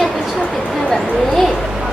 ยังเป็นช่วงปิดเทอมแบบนี้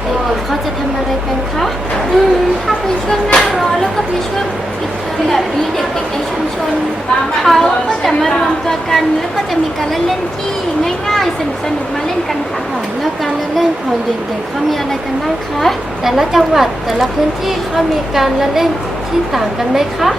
เด็กๆเขาจะทำอะไรกันคะอืมถ้าเป็นช่วงหน้าร้อนแล้วก็เป็นช่วงปิดเทอมแบบนี้เด็กๆในชุมชนเขาก็จะมารวมตัวกันแล้วก็จะมีการเล่นๆที่ง่ายๆ สนุกๆมาเล่นกันค่ะ ค่ะแล้วการละเล่นของเด็กๆเขามีอะไรกันบ้างคะ แต่ละจังหวัดแต่ละพื้นที่เขามีการละเล่นที่ต่างกันไหมคะ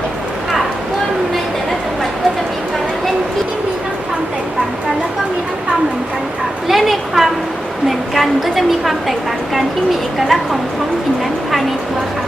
ค่ะ และในความเหมือนกันก็จะมีความแตกต่างกันที่มีเอกลักษณ์ของท้องถิ่นนั้นภายในตัวค่ะ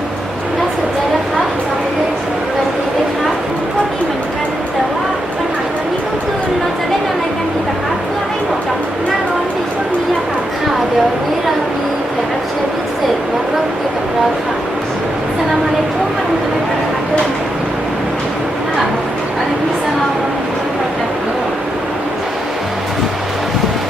น่าสนใจนะคะเราไปเล่นกันดีไหมคะก็ดีเหมือนกันแต่ว่าปัญหาตอนนี้ก็คือเราจะเล่นอะไรกันดีล่ะคะเพื่อให้เหมาะกับหน้าร้อนในช่วงนี้อะค่ะ ค่ะ เดี๋ยววันนี้เรามีแขกรับเชิญพิเศษมาร่วมคุยกับเราค่ะ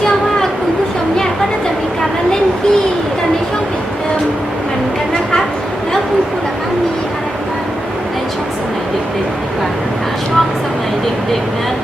เชื่อว่าคุณผู้ชมเนี่ยก็น่าจะมีการเล่นที่กันในช่วงปิดเทอมเหมือนกันนะคะ แล้วคุณครูล่ะคะมีอะไรบ้างในช่วงสมัยเด็กๆดีกว่านะคะช่วงสมัยเด็กๆนั้น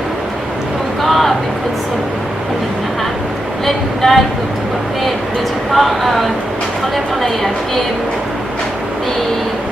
ครูก็เป็นคนสนุกคนหนึ่งนะคะ เล่นได้เกือบทุกประเภทโดยเฉพาะเอ่อเขาเรียกอะไรอะเกมตี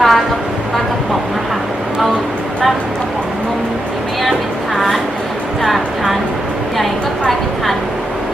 ปลากระปลากระป๋องนะคะเราตั้งกระป๋องนมที่ไม่ย่าเป็นฐาน จากฐานใหญ่ก็กลายเป็นฐาน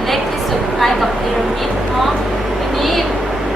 เล็กที่สุดคล้ายกับพีระมิดเนาะทีนี้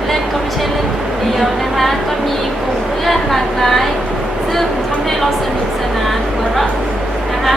เล่นก็ไม่ใช่เล่นคนเดียวนะคะ ก็มีกลุ่มเพื่อนหลากหลาย ซึ่งทำให้เราสนุกสนานหัวเราะนะคะ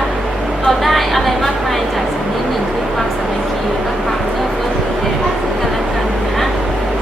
เราได้อะไรมากมายจากสิ่งนี้หนึ่งคือความสามัคคีและความเอื้อเฟื้อเผื่อแผ่ซึ่งกันและกันนะ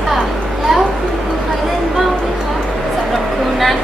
ค่ะแล้วคุณครูเคยเล่นบ้างไหมคะสำหรับครูนั้น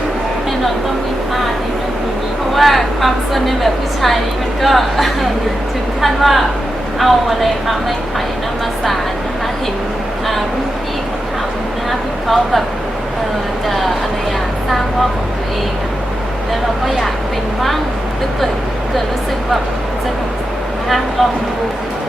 แน่นอนต้องมีพลาดในเรื่องนี้ เพราะว่าความสนในแบบผู้ชายนี้มันก็ถึงขั้นว่า เอาอะไรคะไม้ไผ่นำมาสารนะคะ เห็นรุ่นพี่เขาทำนะคะที่เขาแบบเออจะอะไรอะสร้างว่าของตัวเองอะแล้วเราก็อยากเป็นบ้างหรือเกิดเกิดรู้สึกแบบสนุกนะคะลองดู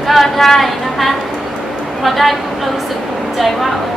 ก็ได้นะคะ พอได้ปุ๊บเรารู้สึกภูมิใจว่าโอ้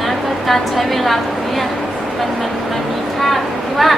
นะก็การใช้เวลาตรงนี้มันมันมันมีค่าที่ว่า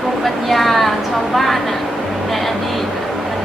ภูมิปัญญาชาวบ้านอะในอดีตมัน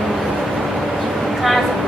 มีคุณค่าสำ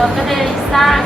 เราก็ได้สร้าง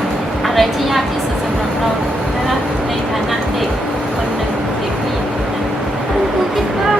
อะไรที่ยากที่สุดสำหรับเรานะคะในฐานะเด็กคนหนึ่งเด็กผู้หญิงคนหนึ่งคุณครูคิดว่า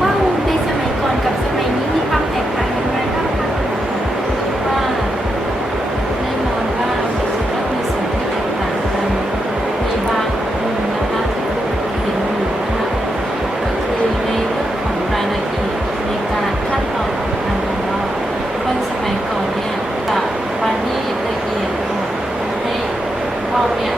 ว่าในสมัยก่อนกับสมัยนี้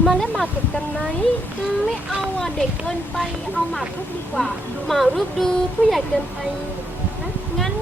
เรามาเล่นหมากรุกกันไหมไม่เอาอะเด็กเกินไปเอาหมากรุกดีกว่า หมากรุกดูผู้ใหญ่เกินไปนะงั้น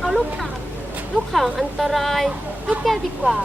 เอาลูกถางลูกข่างอันตราย ลูกแก้วดีกว่า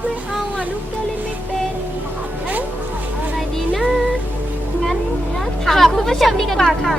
ไม่เอาอะลูกแก้วเล่นไม่เป็นเอ๊ะอาอะไรดีนะงั้นถามคุณผู้ชมดีกว่าค่ะ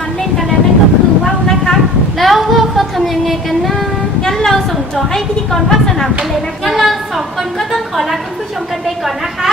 มาเล่นกันแล้วนั่นก็คือว่าวนะคะ แล้วพวกเขาทำยังไงกันนะงั้นเราส่งโจทย์ให้พิธีกรภาคสนามกันเลยนะคะงั้นเราสองคนก็ต้องขอลาคุณผู้ชมกันไปก่อนนะคะ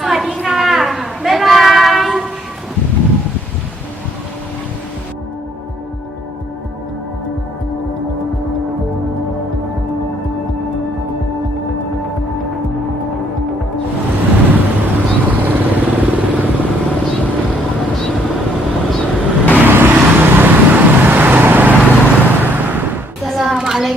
สวัสดีค่ะ บ๊ายบาย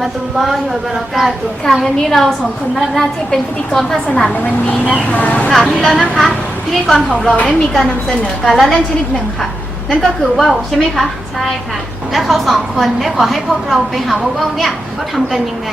มวะเราะห์มะตุลลอฮิวะบะเราะกาตุฮ์ค่ะวันนี้เราสองคนรับหน้าที่เป็นพิธีกรภาคสนามในวันนี้นะคะค่ะที่แล้วนะคะ พิธีกรของเราได้มีการนำเสนอการละเล่นชนิดหนึ่งค่ะ นั่นก็คือว่าวใช่ไหมคะใช่ค่ะ และเขาสองคนได้ขอให้พวกเราไปหาว่าว่าวเนี่ยเขาทำกันยังไง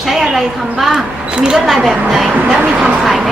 ใช้อะไรทำบ้าง มีลวดลายแบบไหน แล้วมีทำขายไหม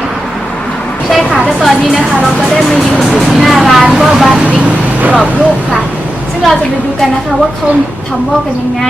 ใช่ค่ะแต่ตอนนี้นะคะ เราก็ได้มายืนอยู่ที่หน้าร้านว่าวบาติกกรอบรูปค่ะ ซึ่งเราจะไปดูกันนะคะว่าเขาทำว่าวกันยังไง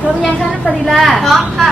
พร้อมยังคะนักปฏิลาพร้อมค่ะ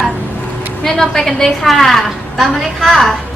งั้นเราไปกันเลยค่ะ ตามมาเลยค่ะ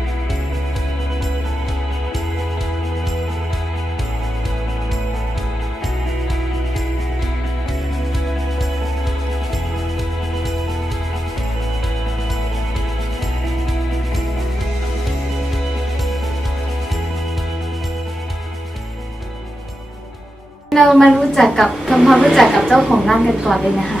เรามารู้จักกับทำความรู้จักกับเจ้าของร้านกันก่อนเลยนะคะ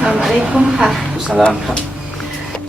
สวัสดีคุณค่ะสลามครับ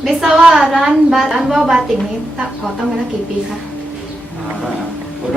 ไม่ทราบว่าร้านบาร้านว่าวบาติกนี้ก่อตั้งมาแล้วกี่ปีคะ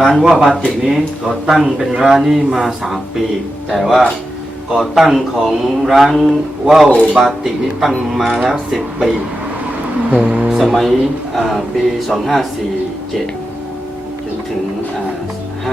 ร้านว่าบาติกนี้ก่อตั้งเป็นร้านนี้มา 3 ปี แต่ว่าก่อตั้งของร้านว่าวบาติกนี้ตั้งมาแล้ว 10 ปีสมัยอ่าปี 2547 จนถึงอ่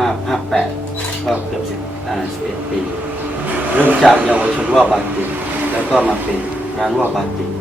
า558 ก็เกือบ10อ่า 11 ปี เริ่มจากเยาวชนว่าวบาติกแล้วก็มาเป็นร้านว่าวบาติก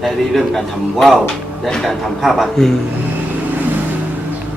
ได้ริเริ่มการทำว่าวและการทำผ้าบาติก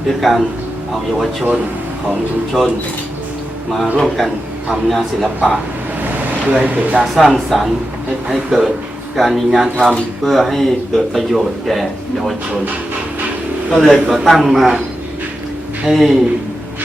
ด้วยการเอาเยาวชนของชุมชน มาร่วมกันทำงานศิลปะ เพื่อให้เกิดการสร้างสรรค์ให้ให้เกิดการมีงานทำเพื่อให้เกิดประโยชน์แก่เยาวชน ก็เลยก่อตั้งมาให้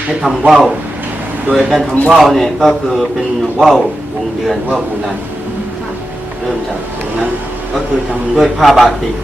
ให้ทำว่าว โดยการทำว่าวเนี่ยก็คือเป็นว่าววงเดือนว่าวบูนันเริ่มจากตรงนั้น ก็คือทำด้วยผ้าบาติก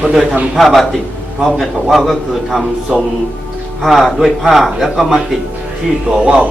ก็โดยทำผ้าบาติก พร้อมกันกับว่าวก็คือทำทรงผ้าด้วยผ้าแล้วก็มาติดที่ตัวว่าว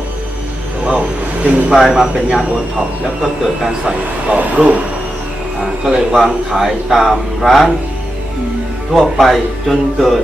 ตัวว่าวจึงกลายมาเป็นงานโอท็อปแล้วก็เกิดการใส่กรอบรูปอ่าก็เลยวางขายตามร้าน ทั่วไปจนเกิด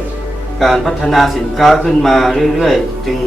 การพัฒนาสินค้าขึ้นมาเรื่อยๆ จึง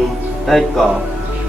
ได้ก่อ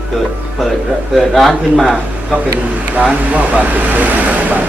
เกิดเปิดเปิดร้านขึ้นมา ก็เป็นร้านว่าวบาติกเป็นปัจจุบัน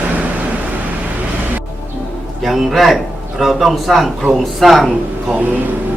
อย่างแรกเราต้องสร้างโครงสร้างของ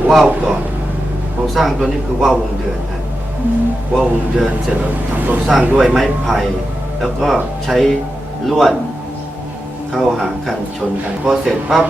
ว่าวก่อน โครงสร้างตัวนี้คือว่าววงเดือนนะว่าววงเดือนเสร็จแล้วทำโครงสร้างด้วยไม้ไผ่แล้วก็ใช้ลวดเข้าหากันชนกันพอเสร็จปั๊บ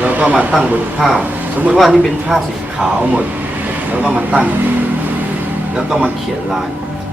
เราก็มาตั้งบนผ้า สมมติว่านี่เป็นผ้าสีขาวหมด แล้วก็มาตั้ง แล้วก็มาเขียนลาย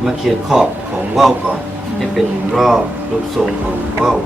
มาเขียนขอบของว่าวก่อน ให้เป็นรอบรูปทรงของว่าว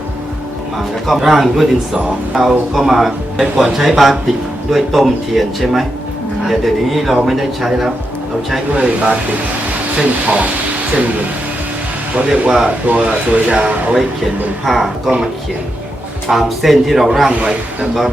มาแล้วก็ร่างด้วยดินสอเราก็มาแต่ก่อนใช้บาติกด้วยต้มเทียนใช่ไหมเดี๋ยวเดี๋ยวนี้เราไม่ได้ใช้แล้ว เราใช้ด้วยบาติกเส้นขอบเส้นหนึ่งเขาเรียกว่าตัวตัวยาเอาไว้เขียนบนผ้าก็มาเขียนตามเส้นที่เราร่างไว้แล้วก็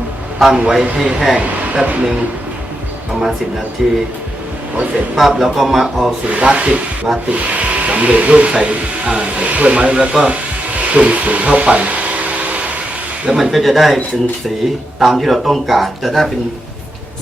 ตั้งไว้ให้แห้งแป๊บหนึ่งประมาณ 10 นาที พอเสร็จปั๊บเราก็มาเอาสีบาติกบาติกสำเร็จรูปใส่อ่าใส่ถ้วยมาแล้วก็จุ่มสีเข้าไป แล้วมันก็จะได้เป็นสีตามที่เราต้องการ จะได้เป็น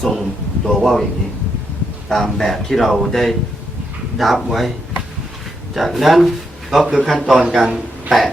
ทรงตัวว่าวอย่างนี้ ตามแบบที่เราได้ดับไว้ จากนั้นก็คือขั้นตอนการแปะ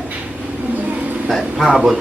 แปะผ้าบน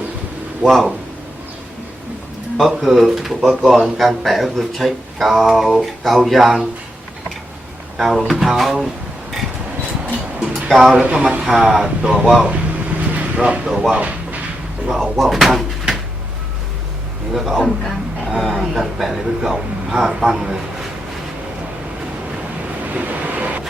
ว่าวก็คืออุปกรณ์การแปะก็คือใช้กาวกาวยาง กาวรองเท้ากาวแล้วก็มาทาตัวว่าวรอบตัวว่าวแล้วก็เอาว่าวตั้งนี่แล้วก็เอาการแปะอ่าการแปะเลยก็คือเอาผ้าตั้งเลย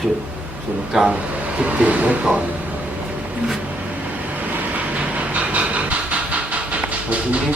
จุดศูนย์กลางที่ติดไว้ก่อนแล้วทีนี้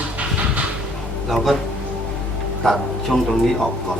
เราก็ตัดช่วงตรงนี้ออกก่อน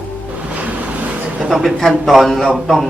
ต้องเป็นขั้นตอนเราต้อง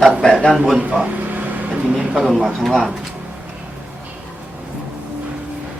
ตัดแปะด้านบนก่อนแล้วทีนี้ก็ลงมาข้างล่าง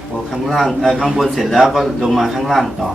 พอข้างล่างเอ่อข้างบนเสร็จแล้วก็ลงมาข้างล่างต่อ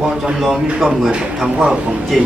ว่าวจำลองนี่ก็เหมือนกับทำว่าวของจริง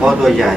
ว่าวตัวใหญ่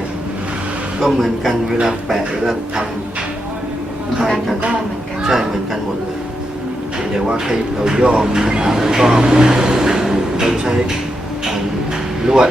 ก็เหมือนกันเวลาแปะเวลาทำคล้ายกันก็เหมือนกันใช่เหมือนกันหมดเลยเพียงแต่ว่าแค่เราย่อขนาดแล้วก็เราใช้อัน ลวด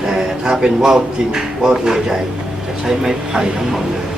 แต่ถ้าเป็นว่าวจริงว่าวตัวใหญ่จะใช้ไม้ไผ่ทั้งหมดเลย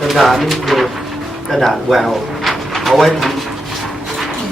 กระดาษนี่คือกระดาษแววเอาไว้ท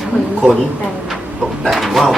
ำขนตกแต่งว่าว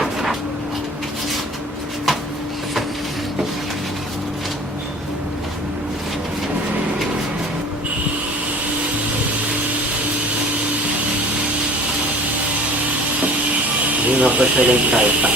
นี่ เราก็ใช้กันไกรตัด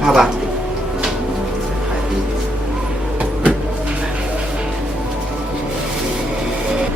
ผ้าบาติกขายดี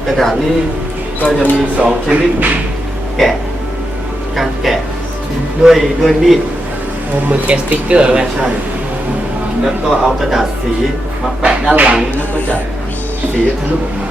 กระดาษนี่ก็จะมีสองชนิดแกะ การแกะด้วยด้วยมีดโอ้มือแกะสติ๊กเกอร์ไหมใช่ แล้วก็เอากระดาษสี มาแปะด้านหลังแล้วก็จะสีทะลุออกมา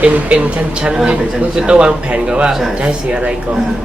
เป็นเป็นชั้นๆอ่าเลยเป็นชั้นๆก็คือต้องวางแผนก่อนว่าใช่ จะให้สีอะไรก่อนอ่า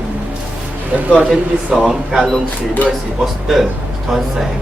แล้วก็ชนิดที่สองการลงสีด้วยสีโปสเตอร์ทอนแสง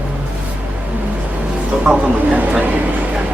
ก็เข้าก็เหมือนกันประดิษฐ์กัน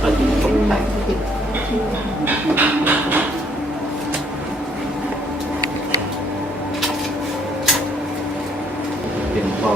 ประดิษฐ์ตกแต่งเป็นเบา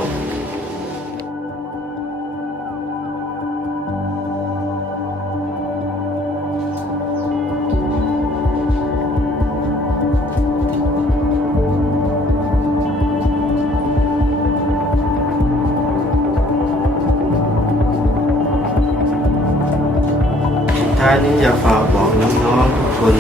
ายนี้อยากฝากบอกน้องๆทุกคน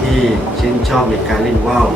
ที่ชื่นชอบในการเล่นว่าว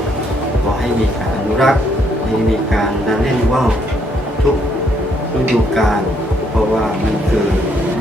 ขอให้มีการอนุรักษ์ให้มีการดันเล่นว่าวทุกฤดูกาลเพราะว่ามันคือ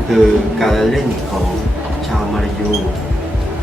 คือการเล่นของชาวมาลายู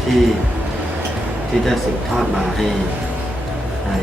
ที่ที่ได้สืบทอดมาให้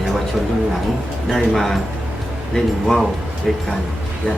เยาวชนรุ่นหลังได้มาเล่นว่าวด้วยกันและ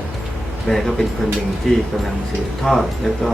แบร์ก็เป็นคนหนึ่งที่กำลังสืบทอดแล้วก็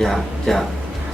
อยากจะ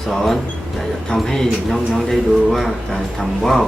สอนอยากจะทำให้น้องๆได้ดูว่าการทำว่าว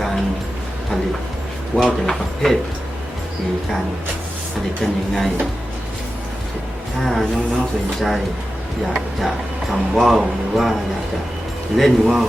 การผลิตว่าวแต่ละประเภท มีการผลิตกันยังไง ถ้าน้องๆสนใจ อยากจะทำว่าวหรือว่าอยากจะเล่นว่าว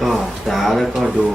ก็ศึกษาแล้วก็ดู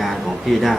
งานของพี่ได้